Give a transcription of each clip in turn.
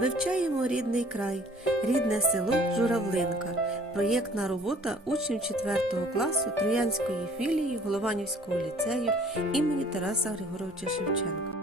Вивчаємо рідний край, рідне село Журавлинка. Проєктна робота учнів 4 класу Троянської філії Голованівського ліцею імені Тараса Григоровича Шевченка.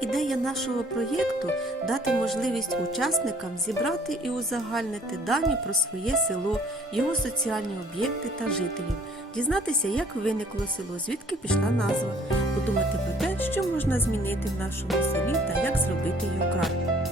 Ідея нашого проєкту дати можливість учасникам зібрати і узагальнити дані про своє село, його соціальні об'єкти та жителів, дізнатися, як виникло село, звідки пішла назва, подумати про те, що можна змінити в нашому селі та як зробити його краще.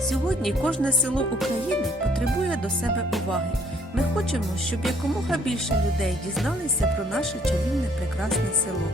Сьогодні кожне село України потребує до себе уваги. Ми хочемо, щоб якомога більше людей дізналися про наше чарівне прекрасне село.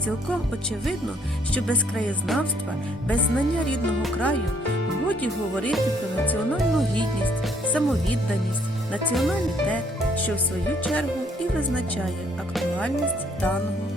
Цілком очевидно, що без краєзнавства, без знання рідного краю годі говорити про національну гідність, самовідданість, національний те, що в свою чергу і визначає актуальність даного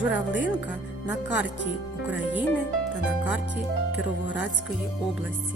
Журавлинка на карті України та на карті Кіровоградської області.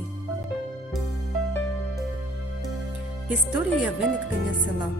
Історія виникнення села.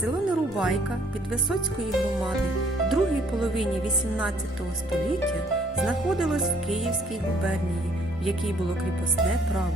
Село Нерубайка під Висоцької громади в другій половині 18 століття знаходилось в Київській губернії, в якій було кріпосне право.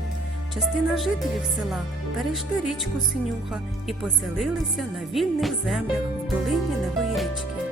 Частина жителів села перейшли річку Синюха і поселилися на вільних землях в долині Невої річки.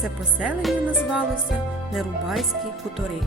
Це поселення назвалося Нерубайські хутори.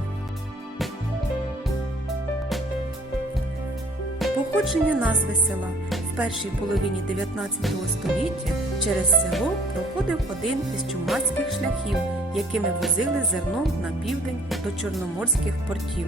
Походження назви села в першій половині 19 століття через село проходив один із чумацьких шляхів, якими возили зерно на південь до чорноморських портів.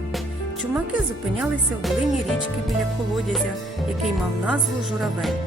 Чумаки зупинялися в долині річки біля колодязя, який мав назву Журавель.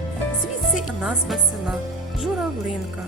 Звідси і назва села Журавлинка.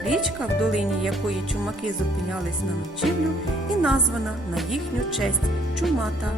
Річка, в долині якої чумаки зупинялись на ночівлю, і названа на їхню честь Чумата.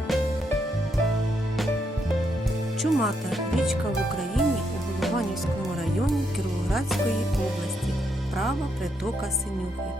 Чумата річка в Україні у Голованівському районі Кіровоградської області, права притока Синюхи.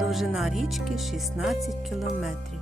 Довжина річки 16 кілометрів.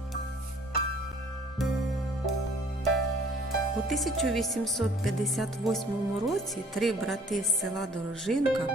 У 1858 році три брати з села Дорожинка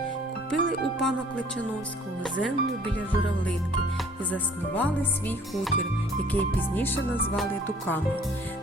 купили у пана Клечановського землю біля Журавлинки і заснували свій хутір, який пізніше назвали Дуками.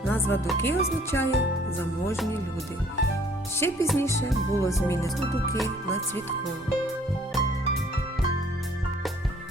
Назва Дуки означає заможні люди. Ще пізніше було змінено Дуки на Цвіткову.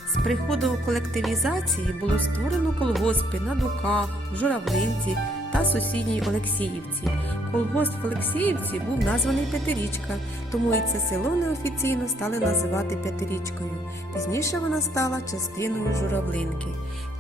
З приходом колективізації було створено колгоспи на Дуках, Журавлинці та сусідній Олексіївці. Колгосп в Олексіївці був названий П'ятирічка, тому і це село неофіційно стали називати П'ятирічкою. Пізніше вона стала частиною Журавлинки.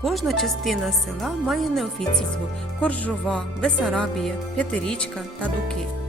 Кожна частина села має неофіційну Коржова, Бесарабія, П'ятирічка та Дуки.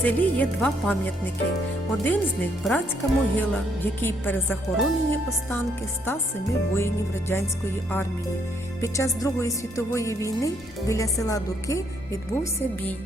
Селі є два пам'ятники. Один з них братська могила, в якій перезахоронені останки 107 воїнів радянської армії. Під час Другої світової війни біля села Дуки відбувся бій.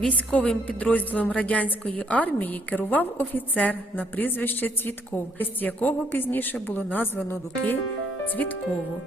Військовим підрозділом радянської армії керував офіцер на прізвище Цвітков, честь якого пізніше було названо Дуки Цвітково.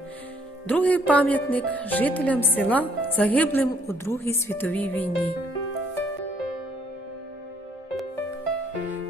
Другий пам'ятник жителям села, загиблим у Другій світовій війні.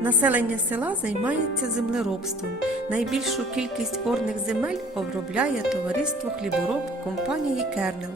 Населення села займається землеробством. Найбільшу кількість орних земель обробляє товариство хлібороб компанії Кернел.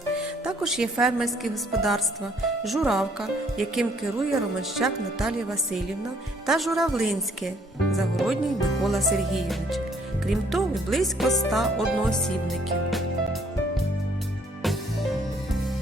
Також є фермерські господарства, журавка, яким керує Романщак Наталія Васильівна, та Журавлинське Загородній Микола Сергійович. Крім того, близько ста одноосібників.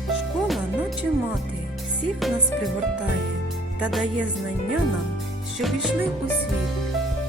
Школа, наче мати, всіх нас пригортає та дає знання нам, щоб ішли у світ,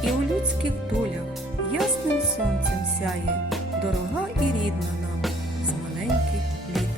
і у людських долях ясним сонцем сяє, дорога і рідна нам з маленьких літ.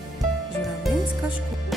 Журавлинська школа.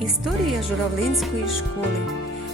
Історія Журавлинської школи.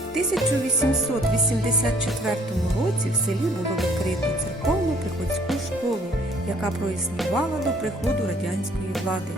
В 1884 році в селі було відкрито церковну приходську школу, яка проіснувала до приходу радянської влади.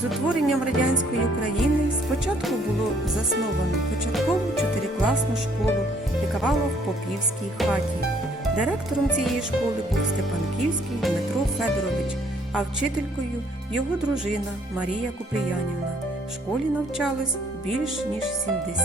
З утворенням радянської України спочатку було засновано початкову чотирикласну школу, яка вала в Попівській хаті. Директором цієї школи був Степанківський Дмитро Федорович, а вчителькою його дружина Марія Куприянівна. В школі навчалось більш ніж 70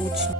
учнів.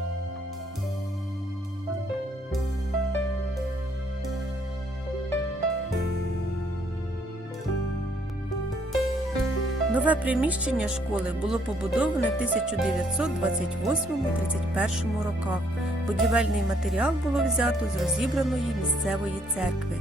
Нове приміщення школи було побудоване в 1928-31 роках. Будівельний матеріал було взято з розібраної місцевої церкви.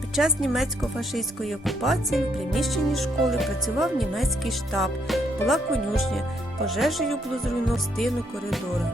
Під час німецько-фашистської окупації в приміщенні школи працював німецький штаб, була конюшня, пожежею було зруйновано стіну коридора.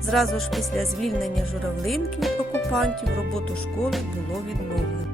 Зразу ж після звільнення журавлинки окупантів роботу школи було відновлено.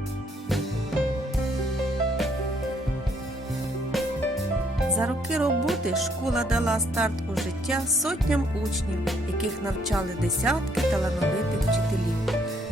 За роки роботи школа дала старт у життя сотням учнів, яких навчали десятки талановитих вчителів.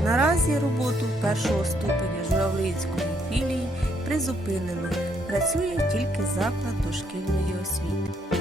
Наразі роботу першого ступеня журавлинської філії призупинено. Працює тільки заклад дошкільної освіти.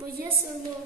Моє село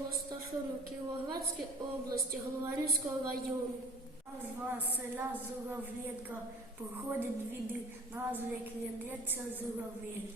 в Кіровоградській області, Голованівського району. Назва села Зуравлєтка походить від назви кладеться Зуравель.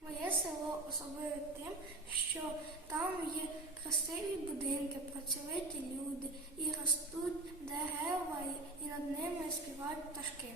Моє село особливе тим, що там є красиві будинки, працьовиті люди, і ростуть дерева, і над ними співають пташки.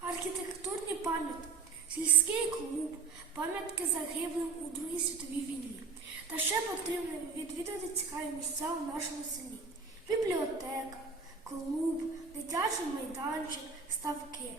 Архітектурні пам'ятки, сільський клуб, пам'ятки загиблим у Другій світовій війні. Та ще потрібно відвідати цікаві місця у нашому селі. Бібліотека, клуб, дитячий майданчик, ставки.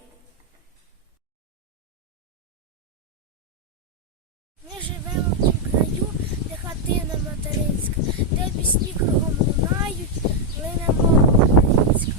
Ми живемо в тім краю, де хатина материнська, де пісні кругом лунають, лине мова українська.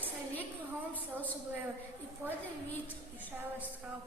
В селі кругом все особливе, і подив вітру, і шелест трав,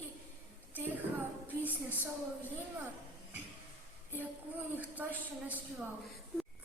і тиха пісня солов'їна, яку ніхто ще не співав.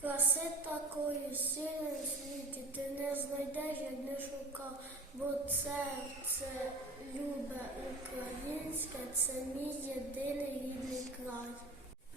Краси такої сили в світі ти не знайдеш, як не шукав, бо це, це любе українське, це мій єдиний рідний край.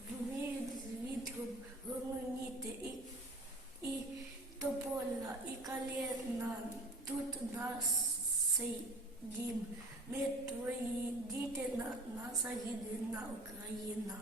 Вміють з вітром гомоніти і, і тополя, і калина. Тут у нас цей дім. Ми твої діти на, єдина Україна.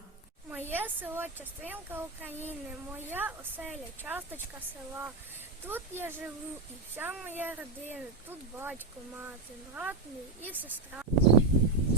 Моє село частинка України, моя оселя, часточка села. Тут я живу і вся моя родина. Тут батько, мати, брат мій і сестра.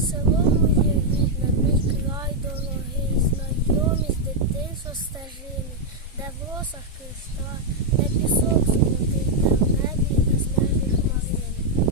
Село моє рідне, мій край дорогий, знайомі з дитинства стежини, де в росах кришталь, де пісок золотий, де в небі безмежні хмарини.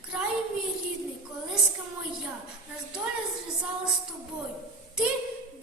Край мій рідний, колиска моя, нас доля зв'язала з тобою. Ти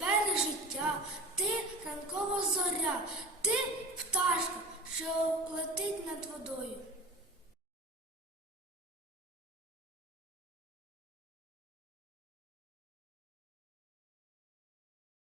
берег життя, ти ранкова зоря, ти пташка, що летить над водою.